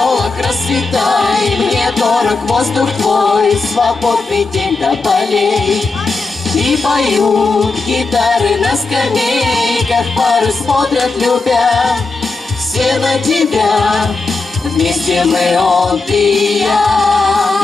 поселок расцветай Мне дорог воздух твой, свободный день до полей. И поют гитары на скамейках Пары смотрят, любя, все на тебя Вместе мы, он, ты и я.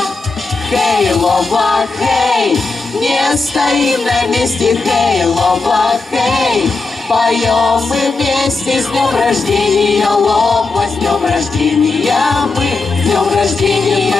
Хей, лоба, хей, не стоим на месте, хей, лоба, хей Поем мы вместе с днем рождения, лоба, с днем рождения мы, с днем рождения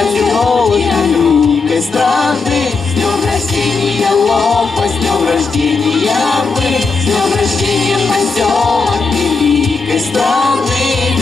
великой страны, с днем рождения, лоба, с днем рождения мы, с днем рождения поселок великой страны.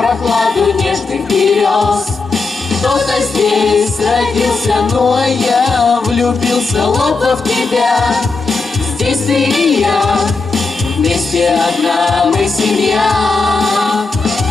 Прохладу нежных берез. Кто-то здесь родился, а я влюбился лопа в тебя. Здесь ты и я, вместе одна мы семья.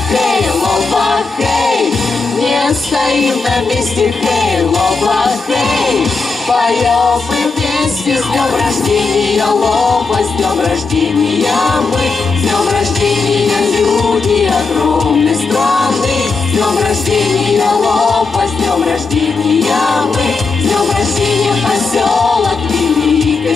Хей, лопа, хей, не стоим на месте, хей, лопа, хей Поем мы вместе с днем рождения, лопа, с днем рождения мы, с днем рождения люди огромной страны, с днем рождения, лопа, с днем рождения мы, с днем рождения поселок великой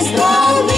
страны.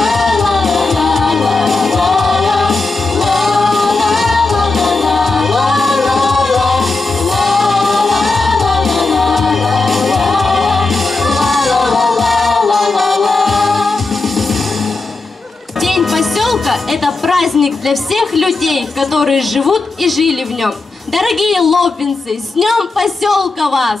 Для всех людей, которые живут и жили в нем. Дорогие лопинцы, с днем поселка вас!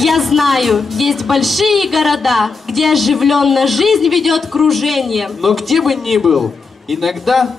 Я знаю, есть большие города, где оживленно жизнь ведет кружение. Но где бы ни был, иногда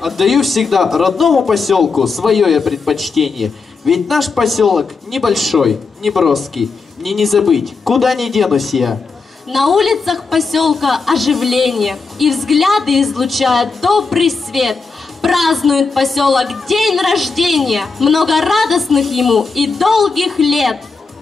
отдаю всегда родному поселку свое я предпочтение. Ведь наш поселок небольшой, не броский. Мне не забыть, куда не денусь я. На улицах поселка оживление, и взгляды излучают добрый свет. Празднует поселок день рождения, много радостных ему и долгих лет.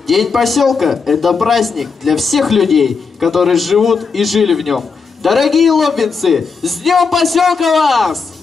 День поселка – это праздник для всех людей, которые живут и жили в нем. Дорогие лобинцы, с днем поселка вас!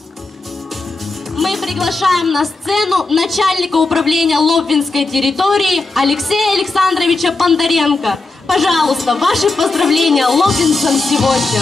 Мы приглашаем на сцену начальника управления Лобвинской территории Алексея Александровича Бондаренко. Пожалуйста, ваши поздравления лобвинцам сегодня.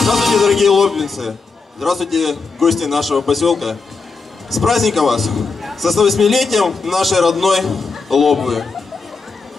Здравствуйте, дорогие лоббинцы! Здравствуйте, гости нашего поселка! С праздником вас! Со 108-летием нашей родной Лобвы!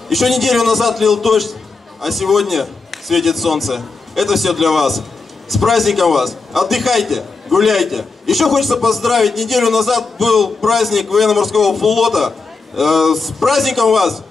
Еще неделю назад лил дождь, а сегодня светит солнце. Это все для вас. С праздником вас! Отдыхайте, гуляйте! Еще хочется поздравить, неделю назад был праздник военно-морского флота. Э, с праздником вас!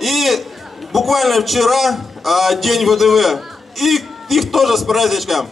И буквально вчера а, день ВДВ. И их тоже с праздничком.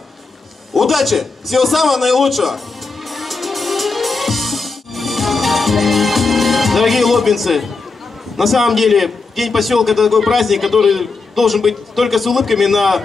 Удачи! Всего самого наилучшего! Дорогие лоббинцы, на самом деле День поселка это такой праздник, который должен быть только с улыбками на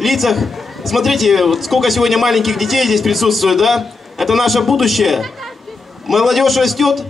лицах. Смотрите, вот сколько сегодня маленьких детей здесь присутствует, да? Это наше будущее. Молодежь растет,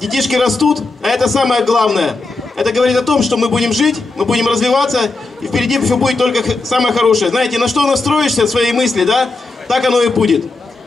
детишки растут, а это самое главное. Это говорит о том, что мы будем жить, мы будем развиваться, и впереди все будет только самое хорошее. Знаете, на что настроишься свои мысли, да, так оно и будет.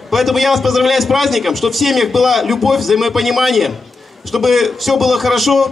Поэтому я вас поздравляю с праздником, чтобы в семьях была любовь, взаимопонимание, чтобы все было хорошо,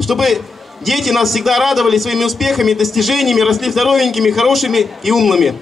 чтобы дети нас всегда радовали своими успехами, достижениями, росли здоровенькими, хорошими и умными.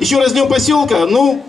Еще раз Днем поселка. Ну,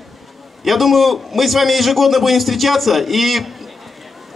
я думаю, мы с вами ежегодно будем встречаться, и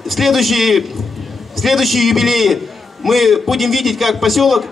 в следующие, следующие юбилеи мы будем видеть, как поселок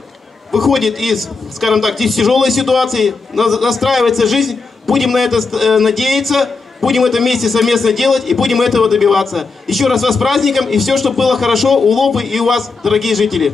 выходит из, скажем так, из тяжелой ситуации, на- настраивается жизнь. Будем на это э, надеяться, будем это вместе совместно делать и будем этого добиваться. Еще раз вас с праздником и все, чтобы было хорошо у Лопы и у вас, дорогие жители.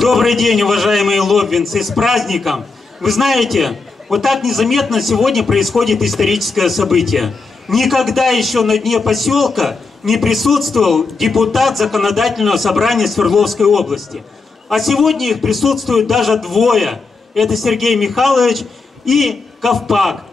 Добрый день, уважаемые лоббинцы, с праздником! Вы знаете, вот так незаметно сегодня происходит историческое событие. Никогда еще на дне поселка не присутствовал депутат законодательного собрания Свердловской области. А сегодня их присутствует даже двое. Это Сергей Михайлович и Ковпак.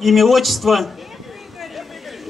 Имя, отчество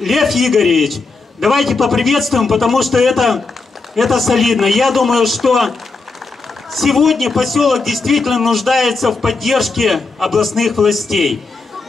Лев Игоревич. Давайте поприветствуем, потому что это, это солидно. Я думаю, что Сегодня поселок действительно нуждается в поддержке областных властей.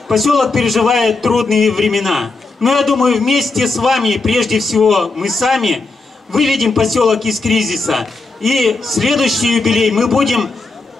Поселок переживает трудные времена. Но я думаю, вместе с вами, прежде всего мы сами, выведем поселок из кризиса. И следующий юбилей мы будем,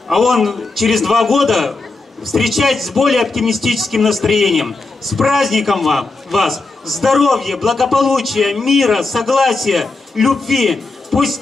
а он через два года, встречать с более оптимистическим настроением. С праздником вам, вас! Здоровья, благополучия, мира, согласия, любви. Пусть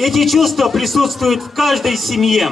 эти чувства присутствуют в каждой семье.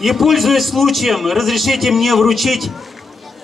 И пользуясь случаем, разрешите мне вручить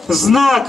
знак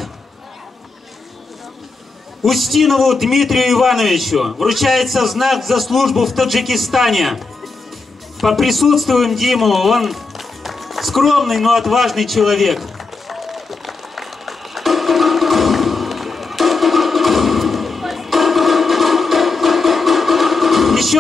Устинову Дмитрию Ивановичу. Вручается знак за службу в Таджикистане. Поприсутствуем Диму, он скромный, но отважный человек.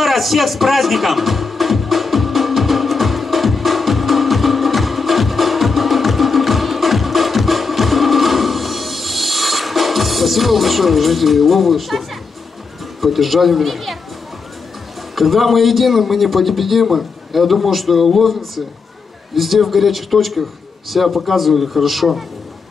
Еще раз всех с праздником! Спасибо большое, жители Ловы, что поддержали меня. Когда мы едины, мы непобедимы. Я думаю, что ловинцы везде в горячих точках себя показывали хорошо.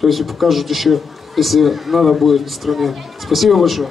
То есть покажут еще, если надо будет в стране. Спасибо большое.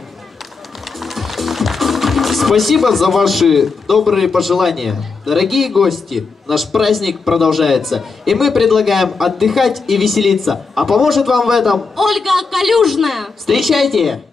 Спасибо за ваши добрые пожелания. Дорогие гости, наш праздник продолжается, и мы предлагаем отдыхать и веселиться. А поможет вам в этом... Ольга Калюжная. Встречайте!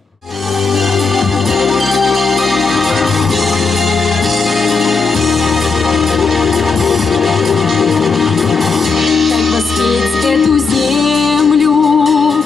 Как воспеть эту землю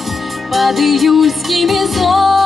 под июльскими зорями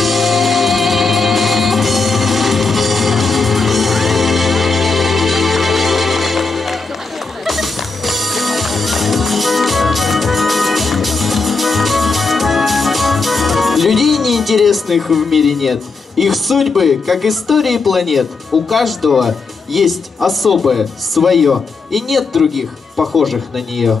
нет. Их судьбы, как истории планет, у каждого есть особое, свое, и нет других, похожих на нее.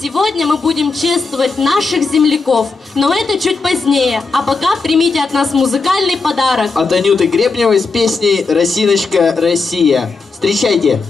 Сегодня мы будем чествовать наших земляков, но это чуть позднее. А пока примите от нас музыкальный подарок. От Анюты Гребневой с песней «Росиночка, Россия». Встречайте!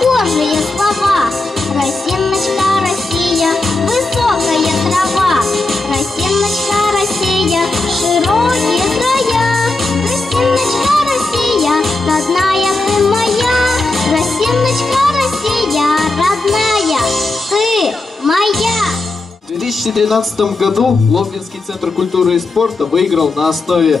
2013 году Лобвинский центр культуры и спорта выиграл на основе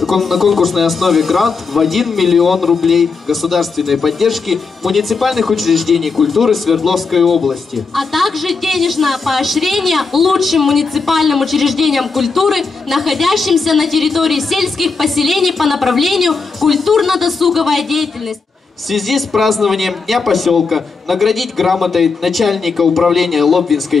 э, на конкурсной основе грант в 1 миллион рублей государственной поддержки муниципальных учреждений культуры Свердловской области. а также денежное поощрение лучшим муниципальным учреждениям культуры, находящимся на территории сельских поселений по направлению культурно-досуговая деятельность. В связи с празднованием Дня поселка наградить грамотой начальника управления Лобвинской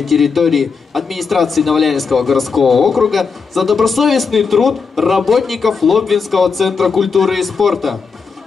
территории администрации Новоляйнского городского округа за добросовестный труд работников Лобвинского центра культуры и спорта.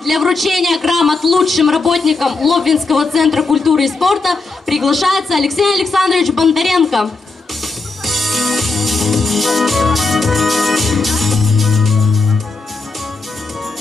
Для вручения грамот лучшим работникам Лобвинского центра культуры и спорта приглашается Алексей Александрович Бондаренко.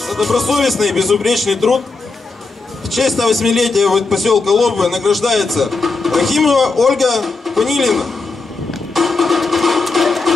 За добросовестный и безупречный труд в честь на восьмилетия вот поселка Лобвы награждается Рахимова Ольга Панилина.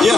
Я.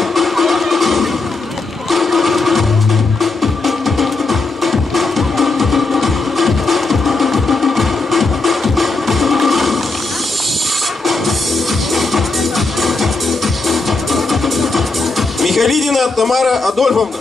Михалидина Тамара Адольфовна.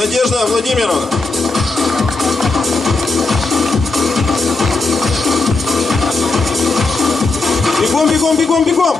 Надежда Владимировна. Бегом, бегом, бегом, бегом.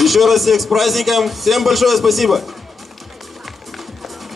Еще раз всех с праздником. Всем большое спасибо.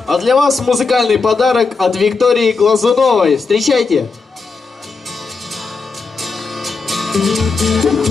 А для вас музыкальный подарок от Виктории Глазуновой. Встречайте! Thank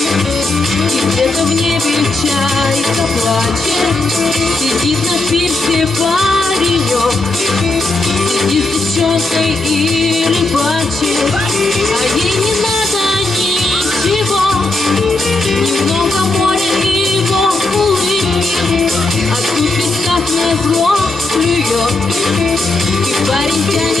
Can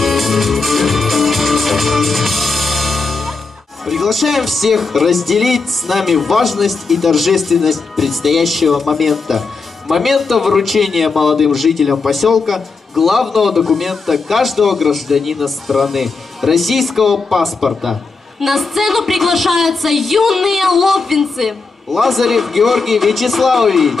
разделить с нами важность и торжественность предстоящего момента. Момента вручения молодым жителям поселка главного документа каждого гражданина страны – российского паспорта. На сцену приглашаются юные лобвинцы. Лазарев Георгий Вячеславович.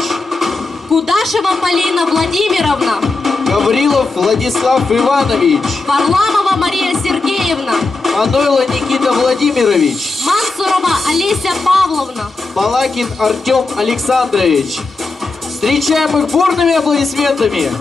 Кудашева Полина Владимировна. Гаврилов Владислав Иванович. Парламова Мария Сергеевна. Анойло Никита Владимирович. Мансурова Олеся Павловна. Балакин Артем Александрович. Встречаем их бурными аплодисментами.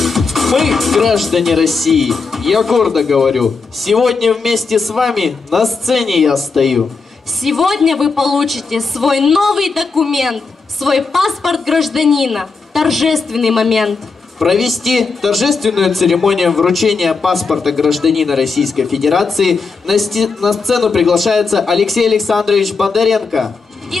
Мы, граждане России, я гордо говорю, сегодня вместе с вами на сцене я стою. Сегодня вы получите свой новый документ – свой паспорт гражданина. Торжественный момент. Провести торжественную церемонию вручения паспорта гражданина Российской Федерации на, на сцену приглашается Алексей Александрович Бондаренко. И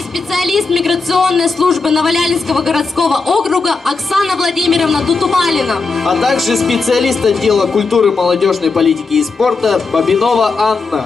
специалист миграционной службы Новолялинского городского округа Оксана Владимировна Дутубалина. а также специалист отдела культуры, молодежной политики и спорта Бабинова Анна.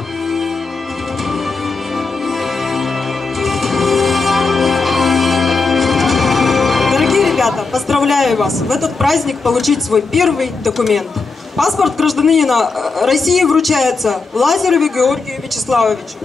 Ребята, поздравляю вас в этот праздник получить свой первый документ. Паспорт гражданина э, России вручается Лазареву Георгию Вячеславовичу.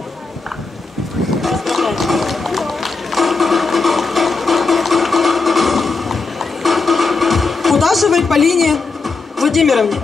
Кудашевой Полине Владимировне.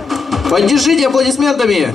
Поддержите аплодисментами.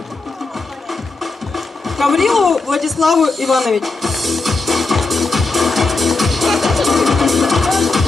Гаврилову Владиславу Ивановичу.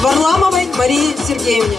Варламовой Марии Сергеевне.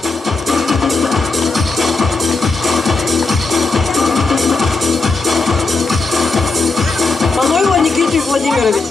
Манойло Никите Владимирович.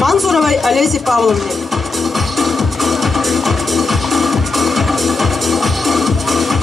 Мансуровой Олесе Павловне.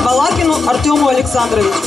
Балакину Артему Александровичу.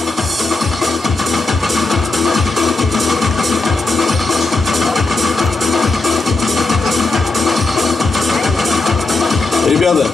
Ребята,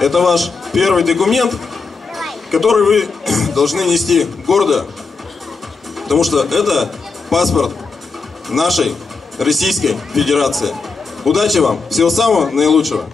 это ваш первый документ, который вы должны нести гордо, потому что это паспорт нашей Российской Федерации. Удачи вам, всего самого наилучшего.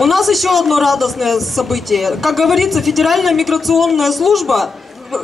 У нас еще одно радостное событие. Как говорится, Федеральная миграционная служба,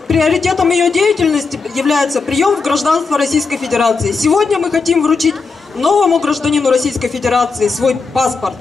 приоритетом ее деятельности является прием в гражданство Российской Федерации. Сегодня мы хотим вручить новому гражданину Российской Федерации свой паспорт,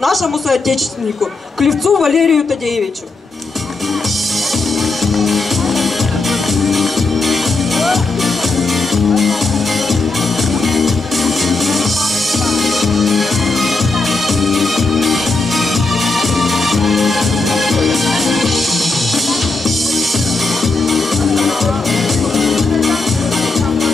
нашему соотечественнику, Клевцу Валерию Тадеевичу.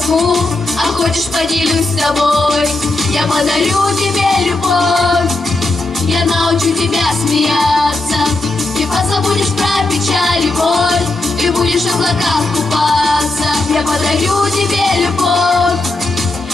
Возьму, а хочешь, поделюсь с тобой. Я подарю тебе любовь, я научу тебя смеяться. Ты позабудешь про печаль и боль, ты будешь в облаках купаться. Я подарю тебе любовь,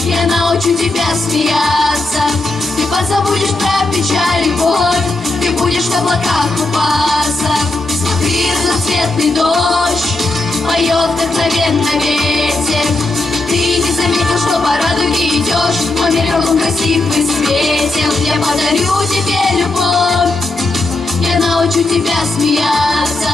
я научу тебя смеяться. Ты позабудешь про печаль и боль. Ты будешь в облаках купаться. Смотри, разноцветный дождь Поет вдохновенно ветер Ты не заметил, что по радуге идешь. Но мир кругом красивый светил Я подарю тебе любовь. Я научу тебя смеяться.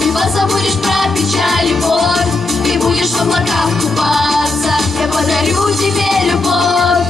Ты позабудешь про печаль и боль. Ты будешь в облаках купаться. Я подарю тебе любовь.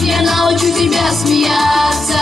Я научу тебя смеяться.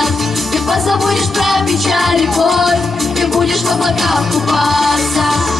Ты позабудешь про печаль и боль. Ты будешь в облаках купаться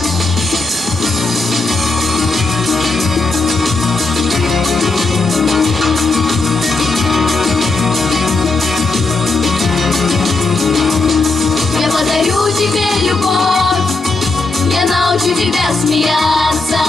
тебе любовь. Я научу тебя смеяться.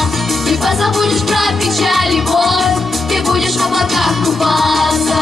Ты позабудешь про печаль и боль. Ты будешь в облаках купаться.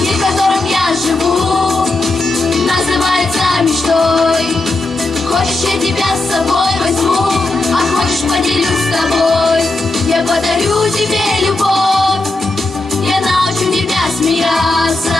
Мир, в котором я живу Называется мечтой. Хочешь, я тебя с собой возьму? А хочешь, поделюсь с тобой? Я подарю тебе любовь. Я научу тебя смеяться.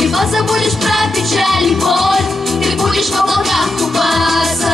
Ты позабудешь про печаль и будешь в облаках купаться.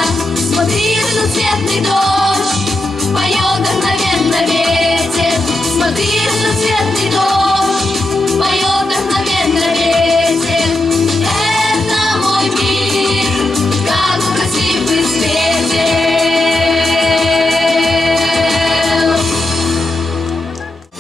Смотри, разноцветный дождь, поет вдохновенно ветер. Смотри, разноцветный дождь, поет вдохновенно ветер. Это мой мир, как он красив и светел.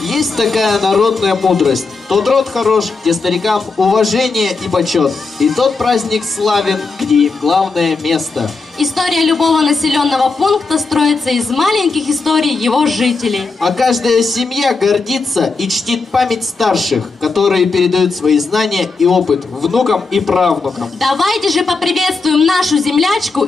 Есть такая народная мудрость тот род хорош, где старикам уважение и почет. И тот праздник славен, где им главное место. История любого населенного пункта строится из маленьких историй его жителей. А каждая семья гордится и чтит память старших, которые передают свои знания и опыт внукам и правнукам. Давайте же поприветствуем нашу землячку,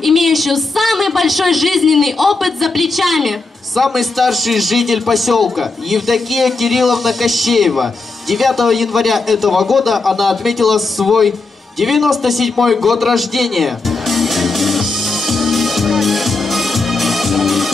имеющую самый большой жизненный опыт за плечами. Самый старший житель поселка Евдокия Кирилловна Кощеева. 9 января этого года она отметила свой 97-й год рождения.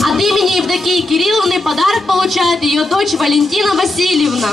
От имени Евдокии Кирилловны подарок получает ее дочь Валентина Васильевна.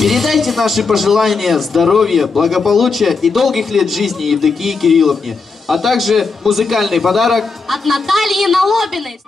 Передайте наши пожелания здоровья, благополучия и долгих лет жизни Евдокии Кирилловне, а также музыкальный подарок От Натальи Налобиной.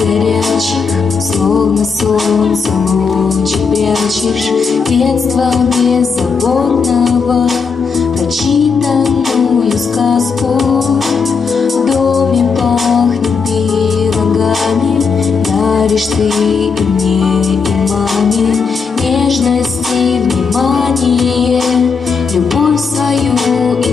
Горячих, Словно солнце лучи прячешь Детства беззаботного, Прочитанную сказку. В доме пахнет пирогами, Даришь ты и мне, Нежность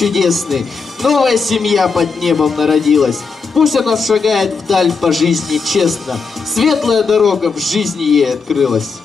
Чудесный. Новая семья под небом народилась. Пусть она шагает вдаль по жизни честно. Светлая дорога в жизни ей открылась.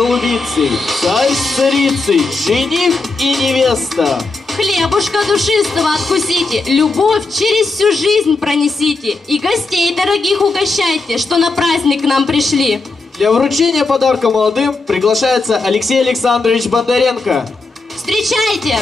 Голубицей, царь с царицей, жених и невеста. Хлебушка душистого откусите, любовь через всю жизнь пронесите. И гостей дорогих угощайте, что на праздник к нам пришли. Для вручения подарка молодым приглашается Алексей Александрович Бондаренко. Встречайте!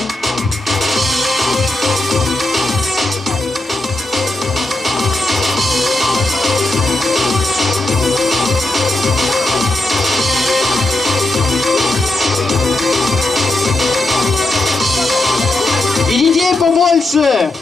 Побольше!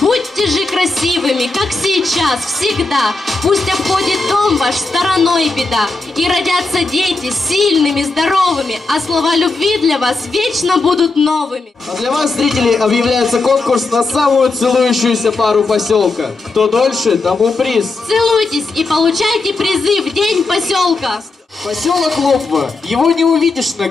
Будьте же красивыми, как сейчас, всегда. Пусть обходит дом ваш стороной беда. И родятся дети сильными, здоровыми, а слова любви для вас вечно будут новыми. А для вас, зрители, объявляется конкурс на самую целующуюся пару поселка. Кто дольше, тому приз. Целуйтесь и получайте призы в день поселка. Поселок Лопва. Его не увидишь на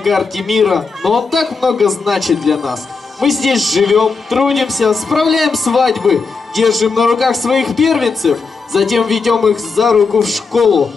карте мира, но он так много значит для нас. Мы здесь живем, трудимся, справляем свадьбы, держим на руках своих первенцев, затем ведем их за руку в школу.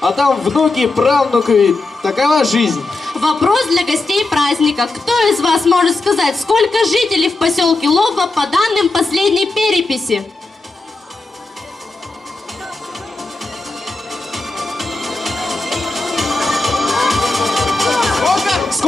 А там внуки, правнуки, такова жизнь. Вопрос для гостей праздника. Кто из вас может сказать, сколько жителей в поселке Лобва по данным последней переписи?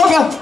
Сколько?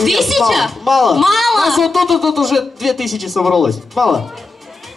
Нет, Тысяча? Мало. Мало? У нас вот тут, тут уже две тысячи собралось. Мало.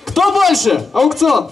Кто больше? Аукцион.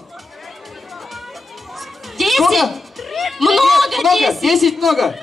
Десять? Сколько? Много, много. десять. Десять много.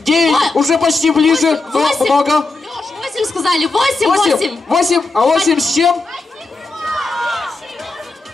Девять. Уже почти ближе. Но Восемь. Много. Восемь сказали. Восемь, Восемь. восемь. Восемь. А восемь с чем?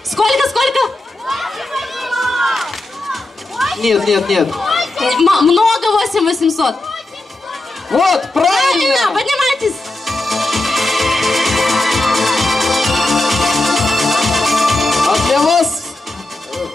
Сколько, сколько? Нет, нет, нет. М- много восемь восемьсот. Вот, Правильно, правильно. поднимайтесь. А для вас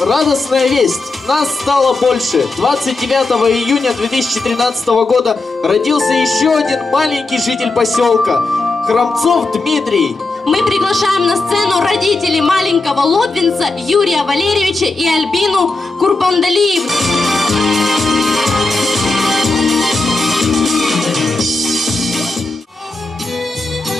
э, радостная весть. Нас стало больше. 29 июня 2013 года родился еще один маленький житель поселка. Храмцов Дмитрий. Мы приглашаем на сцену родителей маленького лобвинца Юрия Валерьевича и Альбину Курбандалиев.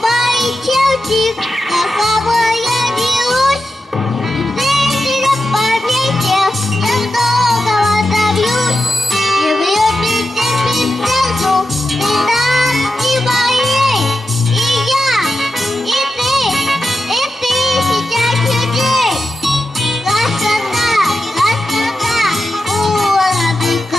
Пою, челчик,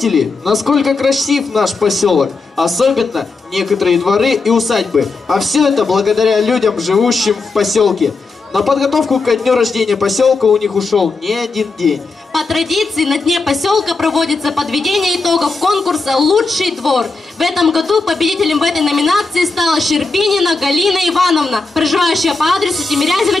заметили, насколько красив наш поселок? Особенно некоторые дворы и усадьбы. А все это благодаря людям, живущим в поселке. На подготовку ко дню рождения поселка у них ушел не один день. По традиции на дне поселка проводится подведение итогов конкурса «Лучший двор». В этом году победителем в этой номинации стала Щербинина Галина Ивановна, проживающая по адресу Тимирязева,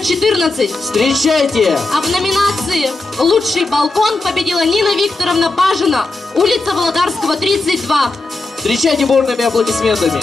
14. Встречайте! А в номинации «Лучший балкон» победила Нина Викторовна Бажина, улица Володарского, 32. Встречайте бурными аплодисментами.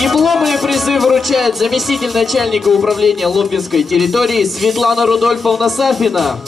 Дипломы и призы вручает заместитель начальника управления Лоббинской территории Светлана Рудольфовна Сафина.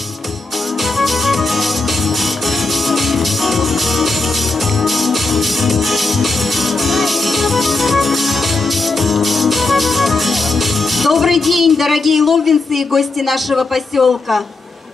Добрый день, дорогие лобвинцы и гости нашего поселка.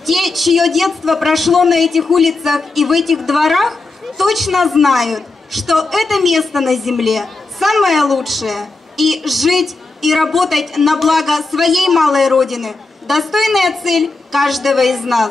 Те, чье детство прошло на этих улицах и в этих дворах, точно знают, что это место на земле самое лучшее. И жить и работать на благо своей малой родины – достойная цель каждого из нас.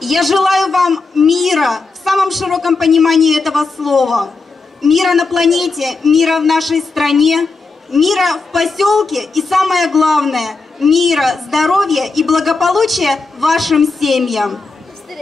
Я желаю вам мира в самом широком понимании этого слова. Мира на планете, мира в нашей стране, мира в поселке и самое главное – мира, здоровья и благополучия вашим семьям.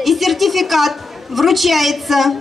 И сертификат вручается,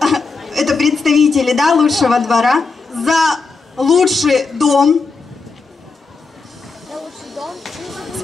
это представители да, лучшего двора, за лучший дом.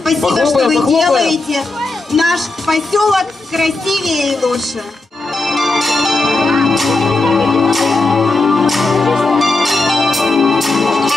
Спасибо, что Похлопаем, вы похлопаем. делаете наш поселок красивее и лучше.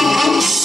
Лето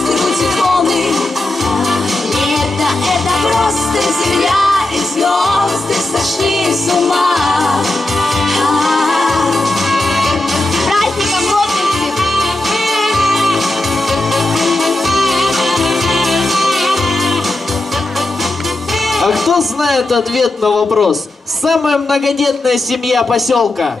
Знает ответ на вопрос? Самая многодетная семья поселка.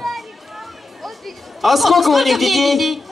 А сколько у них детей?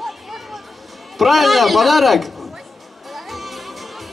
Правильно, Правильно. подарок.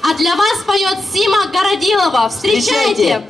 А для вас поет Сима Городилова. Встречайте! Встречайте.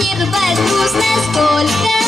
Не бывает грустно столько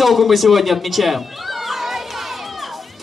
поселку мы сегодня отмечаем?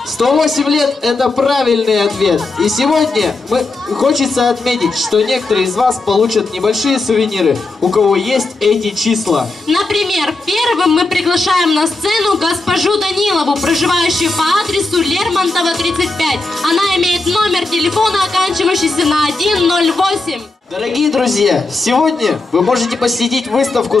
108 лет – это правильный ответ. И сегодня мы, хочется отметить, что некоторые из вас получат небольшие сувениры, у кого есть эти числа. Например, первым мы приглашаем на сцену госпожу Данилову, проживающую по адресу Лермонтова, 35. Она имеет номер телефона, оканчивающийся на 108. Дорогие друзья, сегодня вы можете посетить выставку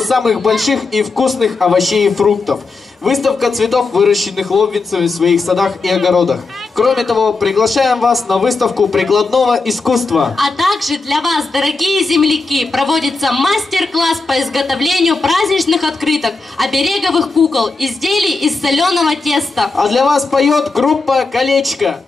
самых больших и вкусных овощей и фруктов. Выставка цветов, выращенных ловвинцами в своих садах и огородах. Кроме того, приглашаем вас на выставку прикладного искусства. А также для вас, дорогие земляки, проводится мастер-класс по изготовлению праздничных открыток, обереговых кукол, изделий из соленого теста. А для вас поет группа «Колечко».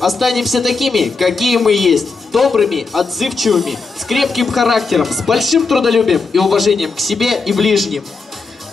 Останемся такими, какие мы есть. Добрыми, отзывчивыми, с крепким характером, с большим трудолюбием и уважением к себе и ближним.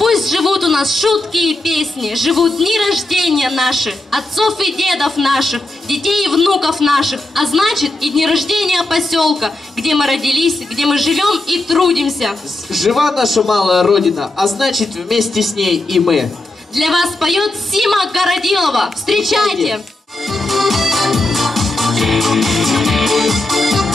Пусть живут у нас шутки и песни, живут дни рождения наши, отцов и дедов наших, детей и внуков наших, а значит и дни рождения поселка, где мы родились, где мы живем и трудимся. Жива наша малая родина, а значит вместе с ней и мы. Для вас поет Сима Городилова. Встречайте!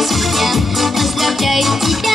тебя, поздравляю тебя.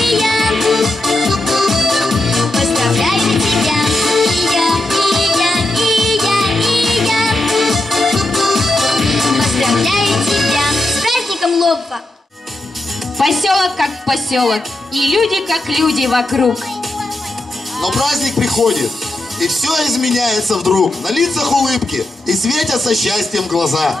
глаза.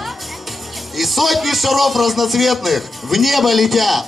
И сотни шаров разноцветных в небо летят.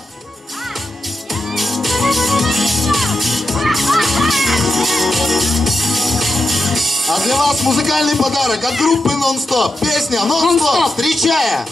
А для вас музыкальный подарок от группы «Нон-стоп». Песня «Нон-стоп». Встречая!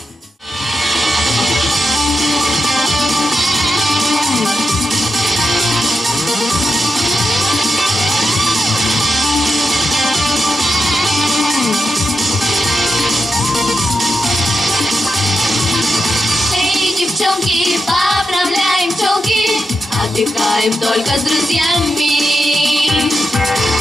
отдыхаем только с друзьями.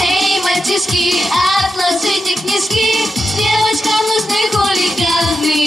Эй, мальчишки, отложите книжки, девочкам нужны хулиганы.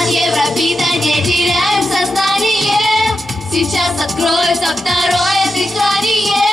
От Европита не теряем сознание, сейчас откроется второе дыхание.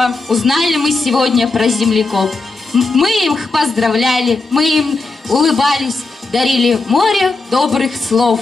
Хорошего узнали мы сегодня про земляков. Мы их поздравляли, мы им улыбались, дарили море добрых слов.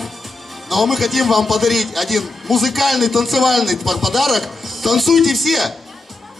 Но мы хотим вам подарить один музыкальный, танцевальный подарок. Танцуйте все!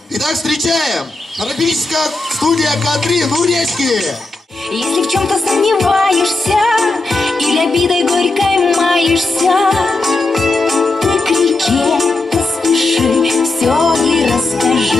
Итак, встречаем! Парапическая студия Катрин Уречки! Если в чем-то сомневаешься Или обидой горькой маешься Ты к реке поспеши, все и расскажи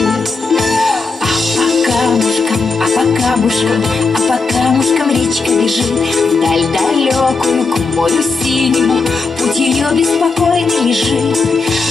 А по камушкам, а по камушкам, а по камушкам речка бежит Вдаль далекую, к морю синему Путь ее беспокойно лежит.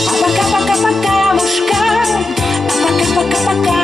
А пока-пока по камушкам А пока-пока по камушкам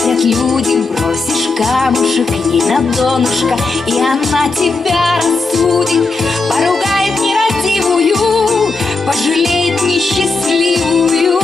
смотрят люди Бросишь камушек ей на донышко И она тебя рассудит Поругает нерадивую Пожалеет несчастливую.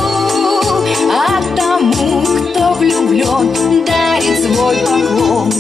А тому, кто влюблен Дарит свой поклон.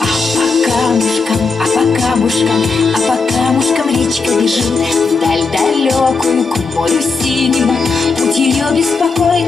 А по камушкам, а по камушкам А по камушкам речка бежит Вдаль далекую, к морю синему Путь ее беспокойно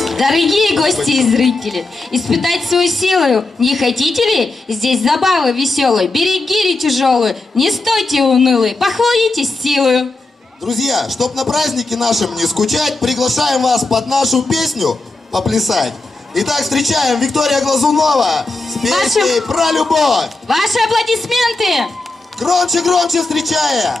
не хотите ли? Здесь забавы веселые, береги тяжелую, не стойте унылые, похвалитесь силою. Друзья, чтоб на празднике нашем не скучать, приглашаем вас под нашу песню поплясать. Итак, встречаем Виктория Глазунова с песней про любовь. Ваши аплодисменты! Громче, громче встречая!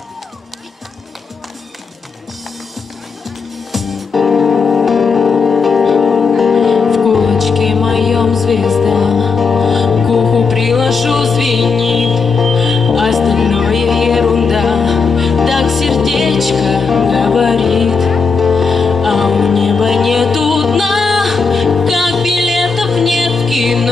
В кулачке моем звезда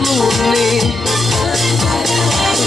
луны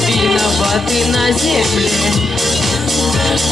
Виноваты на земле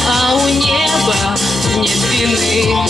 А у неба нет вины.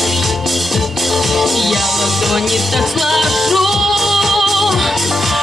Я ладони так сложу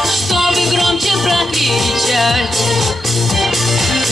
Чтобы громче прокричать.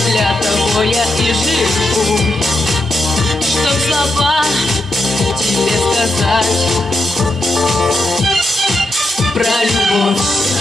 Для того я и живу Чтоб слова тебе сказать. Про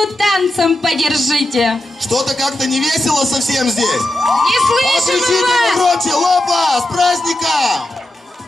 песню танцем подержите. Что-то как-то не весело совсем здесь. Не слышим Покричите вас! громче, Лопа, с праздником!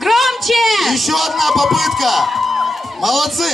Громче! Еще одна попытка. Молодцы.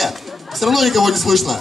Все равно никого не слышно.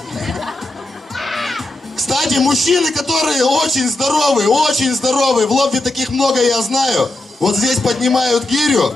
Кстати, мужчины, которые очень здоровые, очень здоровые, в лобби таких много я знаю, вот здесь поднимают гирю.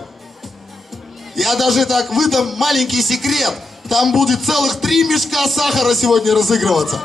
Я даже так выдам маленький секрет. Там будет целых три мешка сахара сегодня разыгрываться.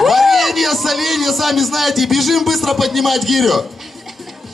Варенье, соленье, сами знаете, бежим быстро поднимать гирю.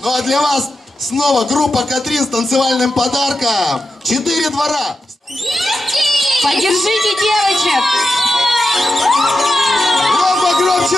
Ну а для вас снова группа Катрин с танцевальным подарком. Четыре двора. Поддержите девочек! Громко, громче!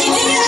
Деревня,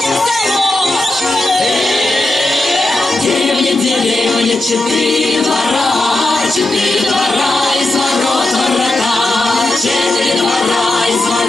четыре двора, четыре двора из ворот ворота, четыре двора из ворот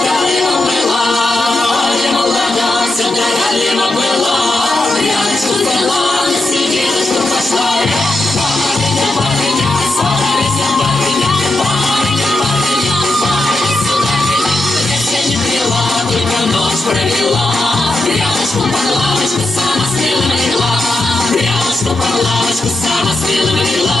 лавочку сама смело легла.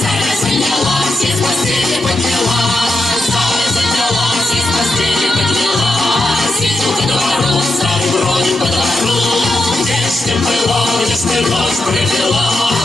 Зая занялась, из постели поднялась. Зая занялась, из постели поднялась. Иду ко двору, старый бродит по двору. Где ж ты была, где ж ты ночь провела?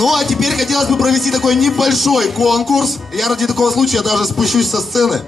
Ну а теперь хотелось бы провести такой небольшой конкурс. Я ради такого случая даже спущусь со сцены.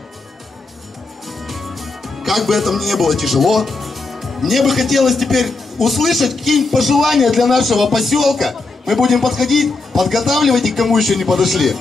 Как бы это мне не было тяжело, мне бы хотелось теперь услышать какие-нибудь пожелания для нашего поселка. Мы будем подходить, подготавливайте, к кому еще не подошли.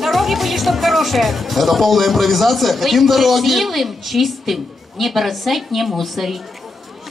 Дороги были, чтобы хорошие. Это полная импровизация. Хотим Быть дороги. красивым, чистым, не бросать, не мусорить.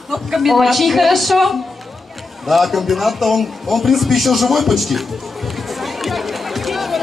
Очень хорошо. Да, комбинат-то он, он, в принципе, еще живой почти.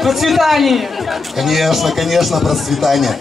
Процветание. Конечно, конечно, процветание.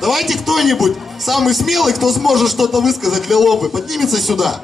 Давайте кто-нибудь, самый смелый, кто сможет что-то высказать для лобы, поднимется сюда.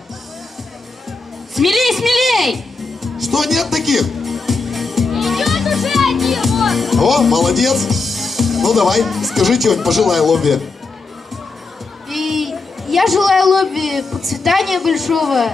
Смелей, смелей! Что, нет таких? Идет уже один, вот. О, молодец. Ну давай, скажи что-нибудь, пожелай лобби. И я желаю лобби процветания большого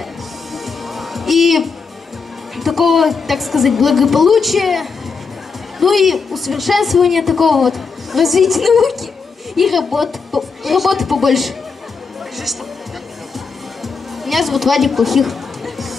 и такого, так сказать, благополучия, ну и усовершенствования такого вот развития науки и работы, по- работы побольше. Меня зовут Вадик Плохих.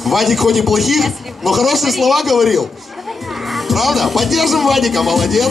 Вадик хоть и плохих, но хорошие слова говорил. Правда? Поддержим Вадика, молодец.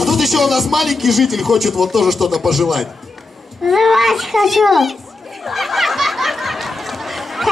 А тут еще у нас маленький житель хочет вот тоже что-то пожелать. Жевать хочу.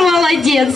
Молодец.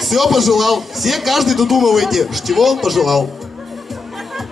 Все пожелал. Все, каждый додумывайте, чего он пожелал.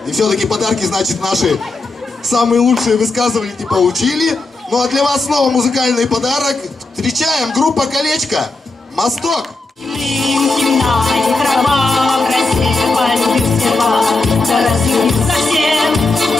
И все-таки подарки, значит, наши самые лучшие высказывания не получили. Ну а для вас снова музыкальный подарок. Встречаем группа «Колечко». Мосток.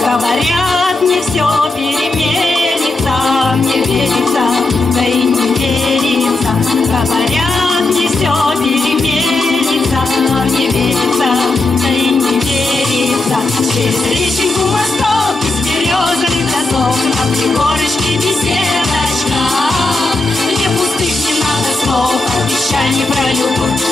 Говорят, не все переменится,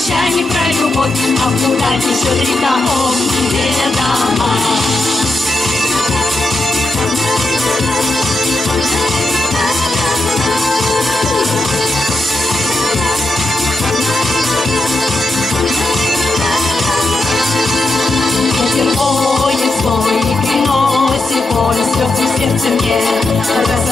обещаний про любовь, а куда река, ох, неведомо. Ветер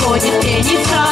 ходит пеница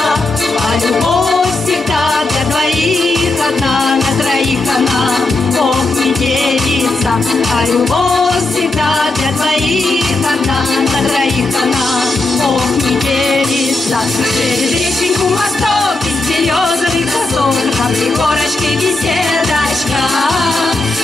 А любовь всегда для двоих одна На троих она, ох, не делится. А любовь всегда для двоих одна На троих она, ох, не делится. Через реченьку мосток из березовых косок На пригорочке беседочка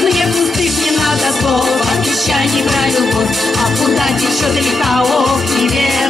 Мне пустых не надо слов, обещаний про любовь. А куда течет река, ох, неведомо Мне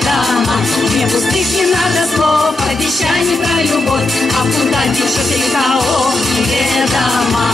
пустых не надо слов, обещаний про любовь. А куда ох, неведомо.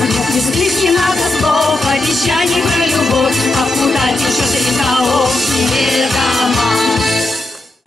Мне пустых не надо слов, обещаний про любовь. А куда течет река, ох, неведомо.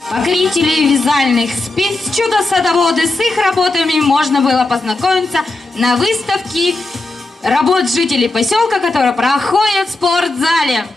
Покорители вязальных спиц, чудо-садоводы, с их работами можно было познакомиться на выставке работ жителей поселка, которая проходит в спортзале.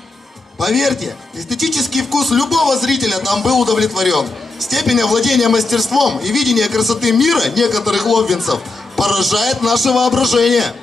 Поверьте, эстетический вкус любого зрителя там был удовлетворен. Степень овладения мастерством и видение красоты мира некоторых ловвинцев поражает наше воображение.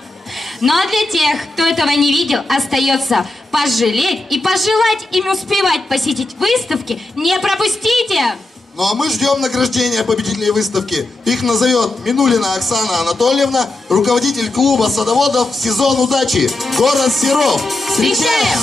Ну а для тех, кто этого не видел, остается пожалеть и пожелать им успевать посетить выставки. Не пропустите! Ну а мы ждем награждения победителей выставки. Их назовет Минулина Оксана Анатольевна, руководитель клуба садоводов «Сезон удачи», город Серов. Встречаем!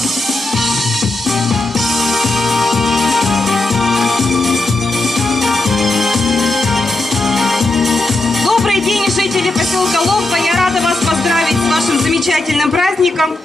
Добрый день, жители поселка Ловка. Я рада вас поздравить с вашим замечательным праздником.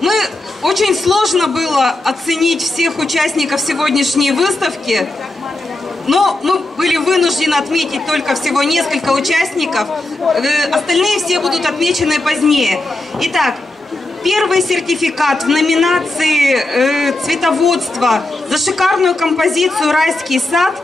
Мы очень сложно было оценить всех участников сегодняшней выставки, но мы были вынуждены отметить только всего несколько участников. Э, Остальные все будут отмечены позднее. Итак, первый сертификат в номинации э, цветоводство за шикарную композицию «Райский сад»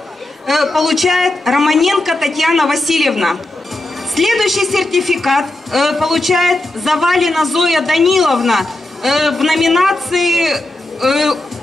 э, получает Романенко Татьяна Васильевна. Следующий сертификат получает Завалина Зоя Даниловна в номинации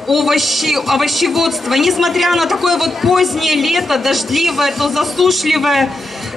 овощи, овощеводство. Несмотря на такое вот позднее лето, дождливое, то засушливое,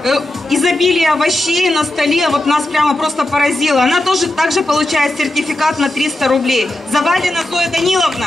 э, изобилие овощей на столе вот нас прямо просто поразило. Она тоже также получает сертификат на 300 рублей. Завалина Зоя Даниловна.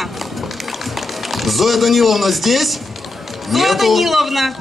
Зоя Даниловна здесь? Зоя Нету. Даниловна.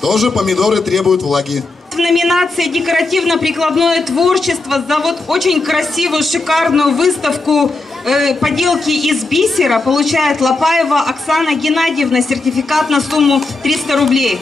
Тоже помидоры требуют влаги. В номинации «Декоративно-прикладное творчество» за вот очень красивую, шикарную выставку э, поделки из бисера получает Лопаева Оксана Геннадьевна сертификат на сумму 300 рублей.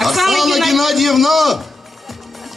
Оксана, Геннадь- Геннадьевна!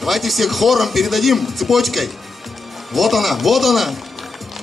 Давайте всех хором передадим цепочкой. Вот она, вот она.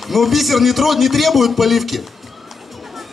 Ну, бисер не, тро- не требует поливки.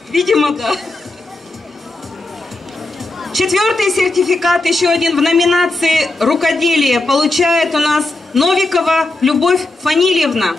Видимо, да. Четвертый сертификат, еще один в номинации «Рукоделие» получает у нас Новикова Любовь Фанильевна.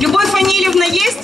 Любовь Фанильевна есть?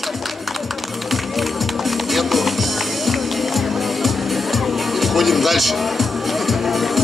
Нету. Переходим дальше.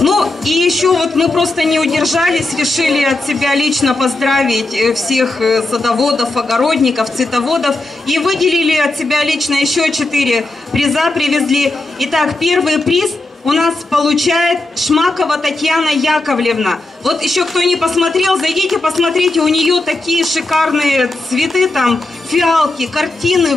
Ну и еще вот мы просто не удержались, решили от себя лично поздравить э, всех э, садоводов, огородников, цветоводов и выделили от себя лично еще четыре приза, привезли. Итак, первый приз у нас получает Шмакова Татьяна Яковлевна. Вот еще кто не посмотрел, зайдите, посмотрите, у нее такие шикарные цветы, там фиалки, картины,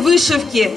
вышивки.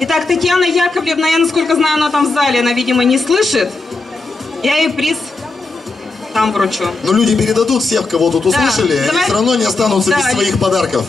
Итак, Татьяна Яковлевна, я насколько знаю, она там в зале, она, видимо, не слышит. Я ей приз там вручу. Но люди передадут всех, кого тут Да, услышали, и они давай- все равно не останутся Да, без своих подарков.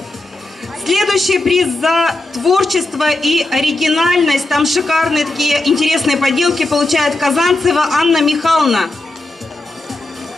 Следующий приз за творчество и оригинальность. Там шикарные такие интересные поделки получает Казанцева Анна Михайловна.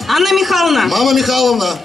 Анна Михайловна. Мама Михайловна.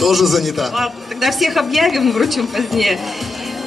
Тоже занята. Ладно, тогда всех объявим, вручим позднее.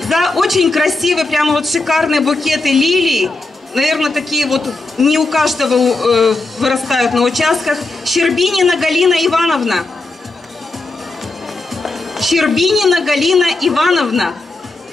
За очень красивые, прямо вот шикарные букеты лилий. Наверное, такие вот не у каждого э, вырастают на участках. Щербинина Галина Ивановна. Щербинина Галина Ивановна.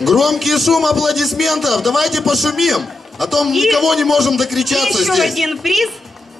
Громкий шум аплодисментов. Давайте пошумим. А то мы никого не можем докричаться еще здесь. один приз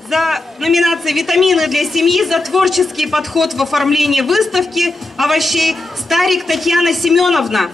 за номинацией «Витамины для семьи» за творческий подход в оформлении выставки овощей Старик Татьяна Семеновна.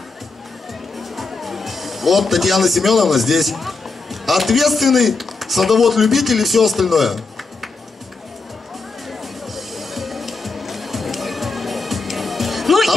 Вот Татьяна Семеновна здесь. Ответственный садовод-любитель и все остальное.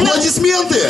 Аплодисменты!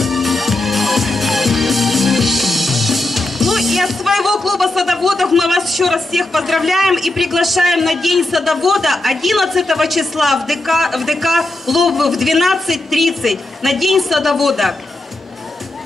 Ну и от своего клуба садоводов мы вас еще раз всех поздравляем и приглашаем на День садовода 11 числа в ДК, в ДК Лобы в 12.30 на День садовода.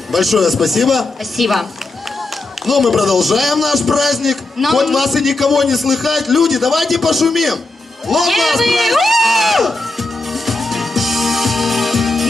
Большое спасибо. Спасибо. Ну, мы продолжаем наш праздник. Но- Хоть вас и никого не слыхать. Люди, давайте пошумим. Ловно с праздником!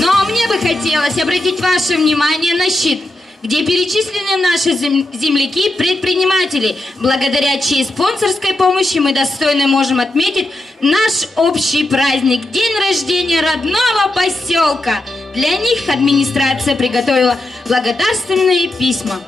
Но мне бы хотелось обратить ваше внимание на щит, где перечислены наши зем- земляки-предприниматели, благодаря чьей спонсорской помощи мы достойно можем отметить наш общий праздник – День рождения родного поселка. Для них администрация приготовила благодарственные письма.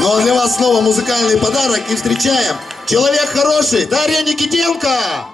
Ну, а для вас снова музыкальный подарок. И встречаем Человек хороший, Дарья Никитенко.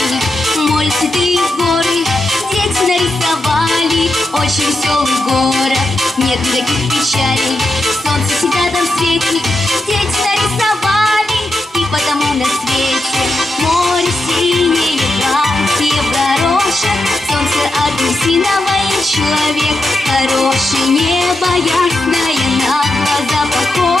Очень веселый город. Нет никаких печалей, солнце всегда там светит. Дети нарисовали, и потому на свете море синее, платье в горошек. Солнце апельсиновое, человек хороший, небо ясное, на глаза похоже.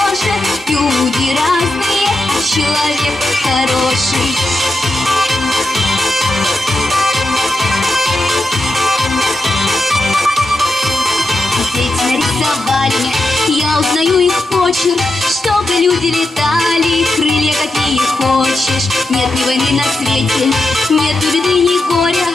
Их почерк, чтобы люди летали, крылья какие хочешь. Нет ни войны на свете, нет ни беды, ни горя.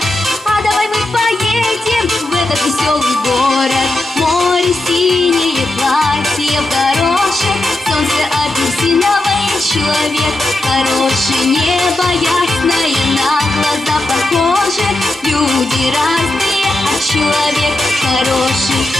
А давай мы поедем в этот веселый город. Море синее, платье в горошек, солнце апельсиновое, человек хороший, небо ясное, на глаза похоже. Люди разные, а человек хороший.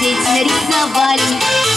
дети нарисовали.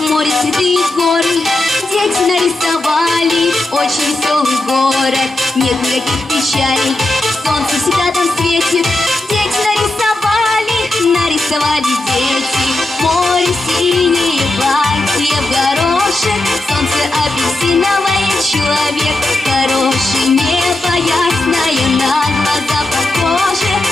Море, цветы и горы Дети нарисовали. Очень веселый город Нет никаких печалей. Солнце всегда там светит Дети нарисовали. Нарисовали дети. Море синее, платье в горошек. Солнце апельсиновое, человек хороший. Небо ясное, на глаза похоже.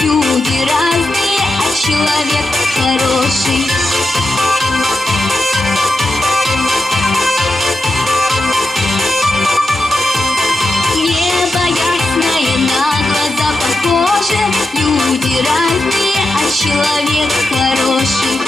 Люди разные хороший. Небо ясное, на глаза похоже, люди разные, а человек хороший.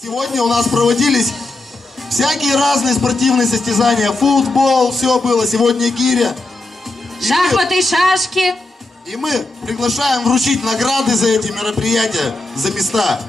Сегодня у нас проводились всякие разные спортивные состязания. Футбол, все было. Сегодня гиря. Шахматы, шашки. И мы приглашаем вручить награды за эти мероприятия, за места.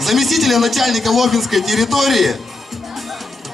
Заместителя начальника Лобинской территории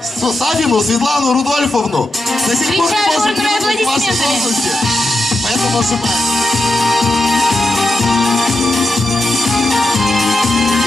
Сафину Светлану Рудольфовну. До сих пор не можем привыкнуть к вашей аплодисментами. должности. Поэтому ошибаемся.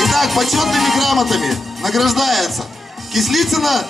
Итак, почетными грамотами награждается Кислицына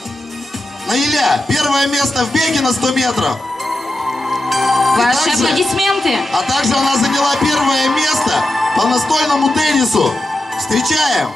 Наиля. Первое место в беге на 100 метров. Ваши также- аплодисменты. А также она заняла первое место по настольному теннису. Встречаем.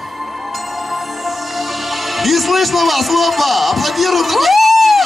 Не слышно вас, Лопа! Аплодируем,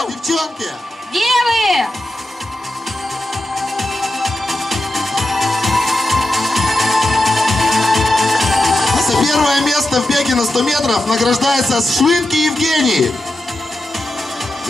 девчонки! Где вы? А за первое место в беге на 100 метров награждается Швидкий Евгений.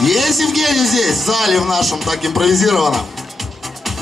Есть Евгений здесь, в зале в нашем, так импровизированном?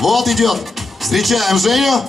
Вот идет. Встречаем Женю.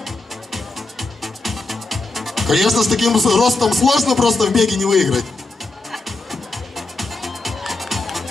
Конечно, с таким ростом сложно просто в беге не выиграть.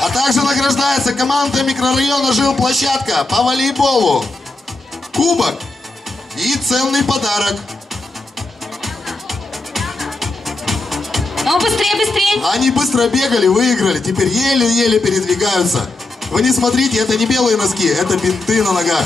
А также награждается команда микрорайона «Жилплощадка» по волейболу. Кубок и ценный подарок. Ну, быстрее, быстрее. Они быстро бегали, выиграли, теперь еле-еле передвигаются. Вы не смотрите, это не белые носки, это бинты на ногах.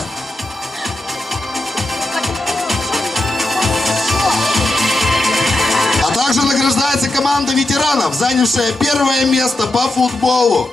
Награждается команда ветеранов, занявшая первое место по футболу.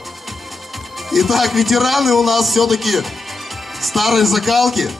Итак, ветераны у нас все-таки старой закалки.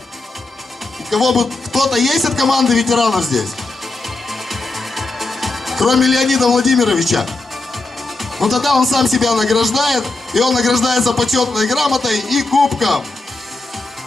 Кого бы кто-то есть от команды ветеранов здесь? Кроме Леонида Владимировича. Ну тогда он сам себя награждает, и он награждается почетной грамотой и кубком.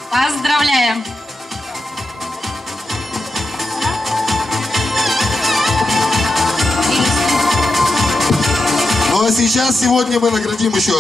Поздравляем. Ну а сейчас, сегодня мы наградим еще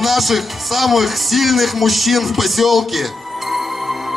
наших самых сильных мужчин в поселке.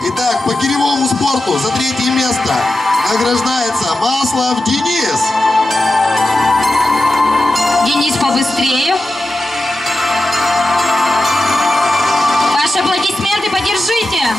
Итак, по киревому спорту за третье место награждается Маслов Денис. Денис, побыстрее. Ваши аплодисменты поддержите.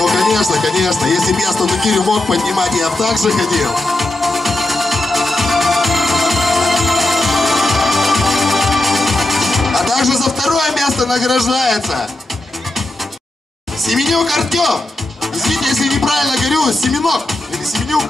Ну, конечно, конечно. Если бы я статукирю мог поднимать, я бы так же ходил. Место награждается Семенюк Артем. Извините, если неправильно говорю, Семенок или Семенюк.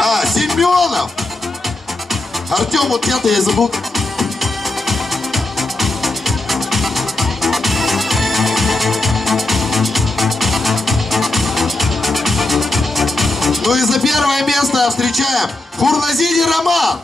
А, Семенов. Артем, вот я-то я забыл. Ну и за первое место встречаем Хурназиди Роман.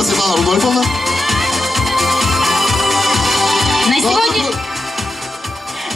Спасибо, Светлана Рудольфовна. На сегодня...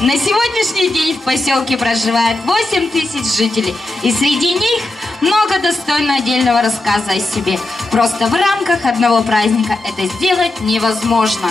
На сегодняшний день в поселке проживает 8 тысяч жителей, и среди них много достойно отдельного рассказа о себе. Просто в рамках одного праздника это сделать невозможно.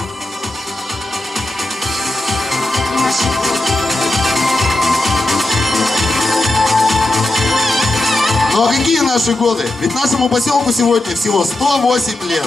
Ну а какие наши годы? Ведь нашему поселку сегодня всего 108 лет.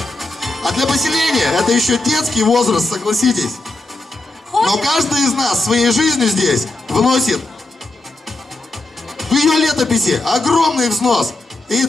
А для поселения это еще детский возраст, согласитесь. Но каждый из нас своей жизнью здесь вносит в ее летописи огромный взнос. И,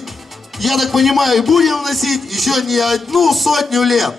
я так понимаю, будем вносить еще не одну сотню лет.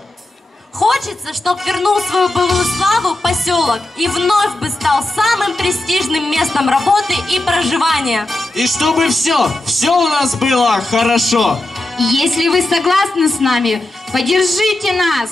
Хочется, чтоб вернул свою былую славу поселок и вновь бы стал самым престижным местом работы и проживания. И чтобы все, все у нас было хорошо. Если вы согласны с нами, поддержите нас.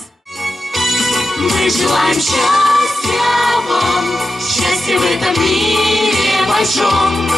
Мы желаем счастья счастья вам, счастье в этом мире большом,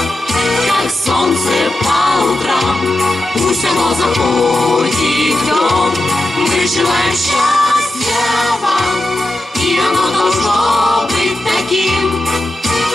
как солнце по утрам, пусть оно заходит в дом. Мы желаем счастья вам, и оно должно быть таким,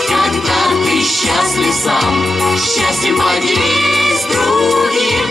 когда ты счастлив сам, счастьем поделись другим.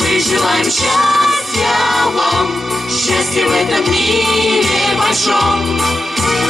Мы желаем счастья вам, счастье в этом мире большом,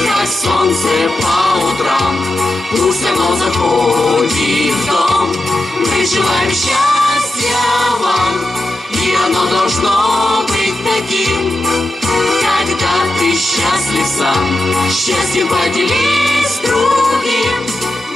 как солнце по утрам, пусть оно заходит в дом. Мы желаем счастья вам, и оно должно быть таким, когда ты счастлив сам, счастьем поделись с другим.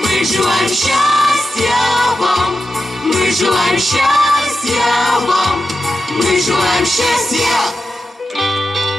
Мы желаем счастья вам, мы желаем счастья вам, мы желаем счастья.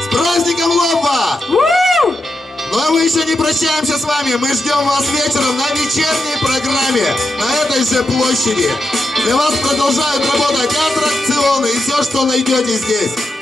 С праздником Лопа! Ну а мы еще не прощаемся с вами. Мы ждем вас вечером на вечерней программе на этой же площади. Для вас продолжают работать аттракционы и все, что найдете здесь.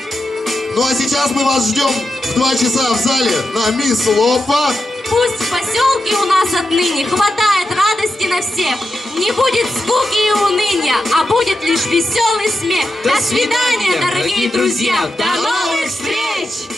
Ну а сейчас мы вас ждем в 2 часа в зале на Мисс Лопа. Пусть в поселке у нас отныне хватает радости на всех. Не будет скуки и уныния, а будет лишь веселый смех. До свидания, дорогие друзья! До новых встреч!